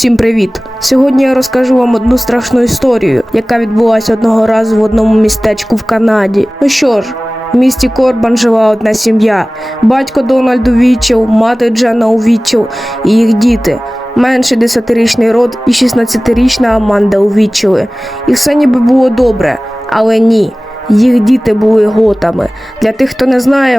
Всім привіт! Сьогодні я розкажу вам одну страшну історію, яка відбулася одного разу в одному містечку в Канаді. Ну що ж, в місті Корбан жила одна сім'я: батько Дональд Увічів, мати Джена Увічів і їх діти. Менший 10-річний род і 16-річна Аманда Увічили. І все ніби було добре, але ні. Їх діти були готами. Для тих, хто не знає,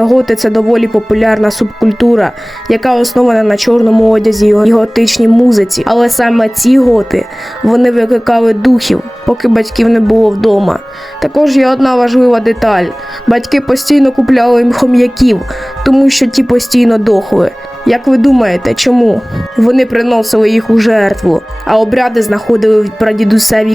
готи це доволі популярна субкультура, яка основана на чорному одязі і готичній музиці. Але саме ці готи вони викликали духів, поки батьків не було вдома. Також є одна важлива деталь: батьки постійно купляли їм хом'яків, тому що ті постійно дохли. Як ви думаєте, чому? Вони приносили їх у жертву, а обряди знаходили в прадідусевій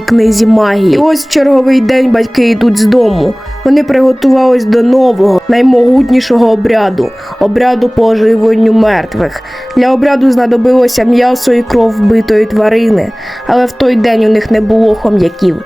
книзі магії. І ось в черговий день батьки йдуть з дому. Вони приготувались до нового, наймогутнішого обряду обряду по оживленню мертвих. Для обряду знадобилося м'ясо і кров вбитої тварини, але в той день у них не було хом'яків.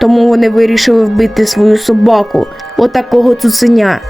Тому вони вирішили вбити свою собаку, отакого цуценя.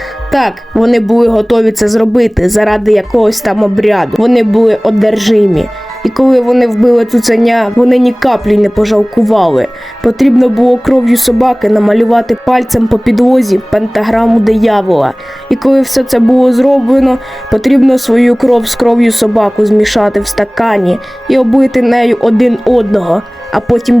Так, вони були готові це зробити заради якогось там обряду. Вони були одержимі. І коли вони вбили цуценя, вони ні каплі не пожалкували. Потрібно було кров'ю собаки намалювати пальцем по підлозі пентаграму диявола. І коли все це було зроблено, потрібно свою кров з кров'ю собаку змішати в стакані і облити нею один одного, а потім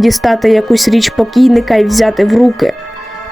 дістати якусь річ покійника і взяти в руки.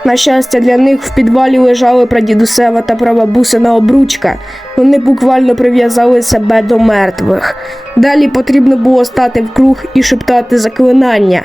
На щастя, для них в підвалі лежали прадідусева та прабабусина обручка. Вони буквально прив'язали себе до мертвих. Далі потрібно було стати в круг і шептати заклинання.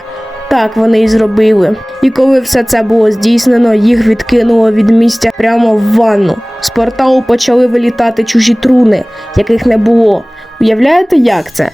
Так вони і зробили. І коли все це було здійснено, їх відкинуло від місця прямо в ванну. З порталу почали вилітати чужі труни, яких не було. Уявляєте, як це?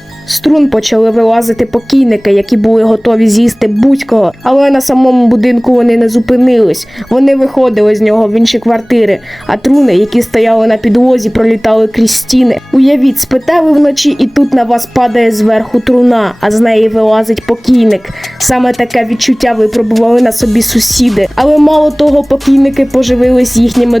Струн почали вилазити покійники, які були готові з'їсти будь-кого, але на самому будинку вони не зупинились. Вони виходили з нього в інші квартири, а труни, які стояли на підлозі, пролітали крізь стіни. Уявіть, спите ви вночі, і тут на вас падає зверху труна, а з неї вилазить покійник. Саме таке відчуття випробували на собі сусіди. Але мало того, покійники поживились їхніми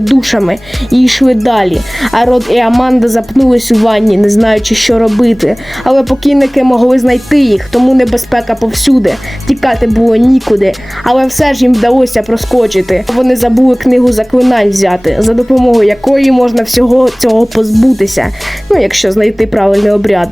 душами і йшли далі. А Род і Аманда запнулись у ванні, не знаючи, що робити. Але покійники могли знайти їх, тому небезпека повсюди. Тікати було нікуди. Але все ж їм вдалося проскочити. Вони забули книгу заклинань взяти, за допомогою якої можна всього цього позбутися. Ну, якщо знайти правильний обряд.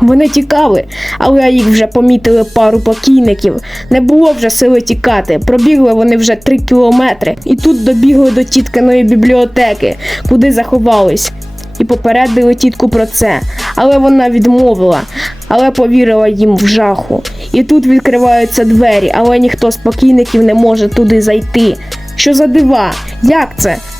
Вони тікали, але їх вже помітили пару покійників. Не було вже сили тікати. Пробігли вони вже три кілометри, і тут добігли до тіткиної бібліотеки, куди заховались. І попередили тітку про це, але вона відмовила, але повірила їм в жаху. І тут відкриваються двері, але ніхто з покійників не може туди зайти. Що за дива? Як це?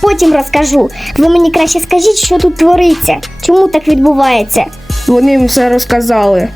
Потім розкажу. Ви мені краще скажіть, що тут твориться, чому так відбувається. Вони їм все розказали.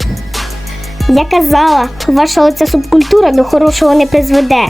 Я казала, ваша оця субкультура до хорошого не призведе.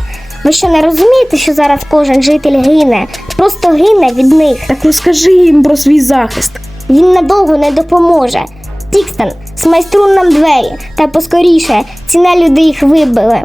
Ви що не розумієте, що зараз кожен житель гине? Просто гине від них. Так розкажи їм про свій захист. Він надовго не допоможе. Тікстон, смайструн нам двері, та поскоріше, ціна люди їх вибили.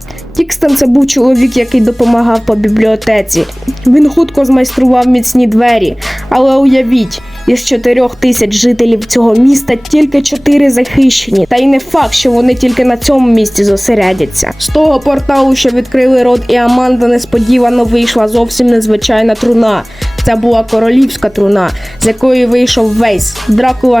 Тікстон це був чоловік, який допомагав по бібліотеці. Він хутко змайстрував міцні двері. Але уявіть, із чотирьох тисяч жителів цього міста тільки чотири захищені. Та й не факт, що вони тільки на цьому місці зосередяться. З того порталу, що відкрили рот і Аманда, несподівано вийшла зовсім незвичайна труна. Це була королівська труна, з якої вийшов Вейс, Дракула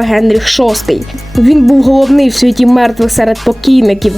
Генріх VI. Він був головний в світі мертвих серед покійників,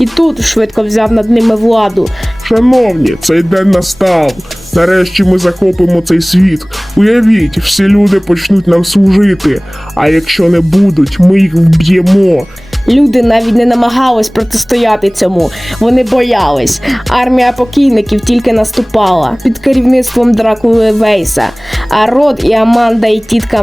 і тут швидко взяв над ними владу. Шановні, цей день настав. Нарешті ми захопимо цей світ. Уявіть, всі люди почнуть нам служити. А якщо не будуть, ми їх вб'ємо. Люди навіть не намагались протистояти цьому. Вони боялись. Армія покійників тільки наступала під керівництвом Дракули Вейса. А Род і Аманда, і тітка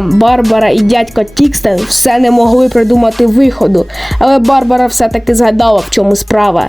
Барбара, і дядько Тікстен все не могли придумати виходу. Але Барбара все-таки згадала, в чому справа.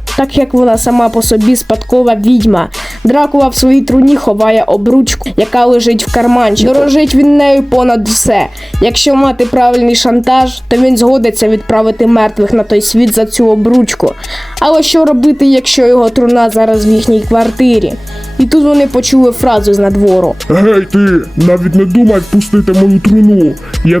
Так як вона сама по собі спадкова відьма. Дракула в своїй труні ховає обручку, яка лежить в карманчику. Дорожить він нею понад все. Якщо мати правильний шантаж, то він згодиться відправити мертвих на той світ за цю обручку. Але що робити, якщо його труна зараз в їхній квартирі? І тут вони почули фразу з надвору. Гей ти, навіть не думай впустити мою труну. Я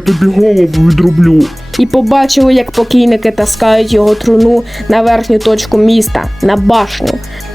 тобі голову відрублю. І побачили, як покійники таскають його труну на верхню точку міста, на башню.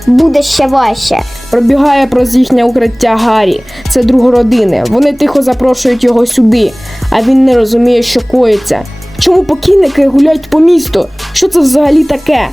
Буде ще важче. Пробігає проз їхнє укриття Гаррі. Це друг родини. Вони тихо запрошують його сюди, а він не розуміє, що коїться. Чому покійники гуляють по місту? Що це взагалі таке?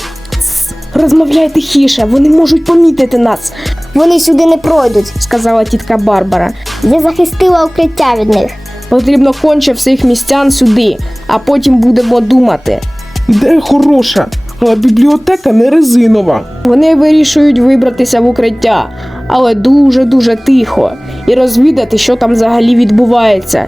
Розмовляй тихіше, вони можуть помітити нас, Вони сюди не пройдуть. сказала тітка Барбара. Я захистила укриття від них. Потрібно конче всіх містян сюди, а потім будемо думати. Ідея хороша, але бібліотека не резинова. Вони вирішують вибратися в укриття, але дуже-дуже тихо, і розвідати, що там взагалі відбувається.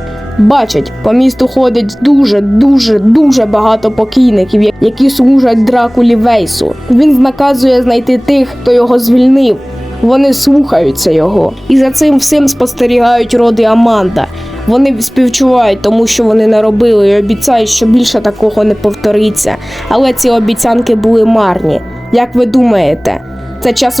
Бачать, по місту ходить дуже, дуже, дуже багато покійників, які служать Дракулі Вейсу. Він наказує знайти тих, хто його звільнив. Вони слухаються його. І за цим всім спостерігають роди Аманда. Вони співчувають тому, що вони наробили, і обіцяють, що більше такого не повториться. Але ці обіцянки були марні. Як ви думаєте, це час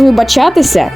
вибачатися?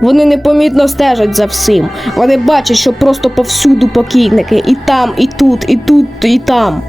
Вони непомітно стежать за всім. Вони бачать, що просто повсюду покійники, і там, і тут, і тут, і там.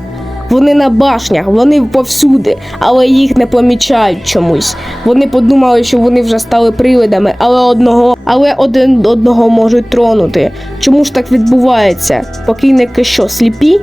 Вони на башнях, вони повсюди, але їх не помічають чомусь. Вони подумали, що вони вже стали привидами, але одного, але один одного можуть тронути. Чому ж так відбувається? Покійники що, сліпі?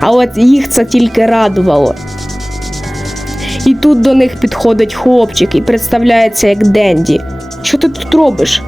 Але їх це тільки радувало. І тут до них підходить хлопчик і представляється як Денді. Що ти тут робиш?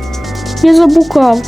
Я заблукав.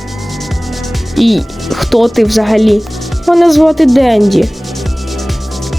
І хто ти взагалі? Мене звати Денді.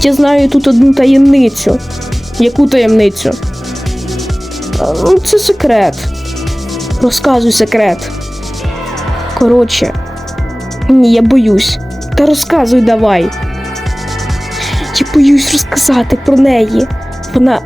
Я знаю тут одну таємницю. Яку таємницю? Ну, Це секрет. Розказуй секрет. Коротше. Ні, я боюсь. Та розказуй давай. Я боюсь розказати про неї. Вона.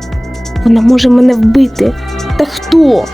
Вона може мене вбити. Та хто?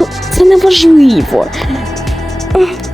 Ну, Це не важливо.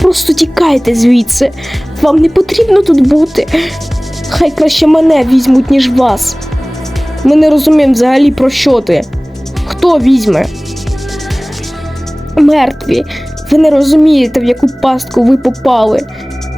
Просто тікайте звідси. Вам не потрібно тут бути. Хай краще мене візьмуть, ніж вас. Ми не розуміємо взагалі про що ти. Хто візьме? Мертві. Ви не розумієте, в яку пастку ви попали.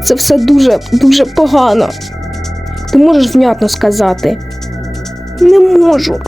Це все дуже, дуже погано. Ти можеш внятно сказати? Не можу.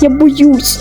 Я боюсь.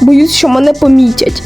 Боюсь, що мене помітять.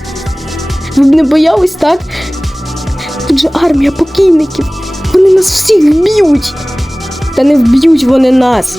Ви б не боялись, так? Тут же армія покійників. Вони нас всіх вб'ють. Та не вб'ють вони нас.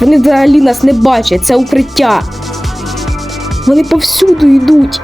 Вони взагалі нас не бачать, це укриття. Вони повсюду йдуть.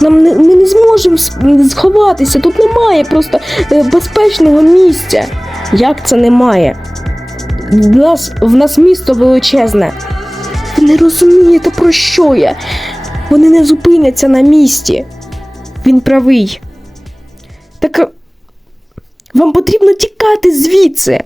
Нам не, ми не зможемо сховатися. Тут немає просто е, безпечного місця. Як це немає? В нас, в нас місто величезне. Ви не розумієте, про що я. Вони не зупиняться на місці. Він правий. Так е, вам потрібно тікати звідси.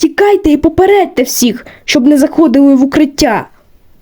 Тікайте і попередьте всіх, щоб не заходили в укриття.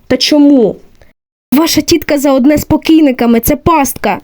Та чому? Ваша тітка за одне з покійниками це пастка.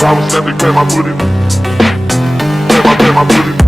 I was stepping, clear my booty. Clear my, clear my booty.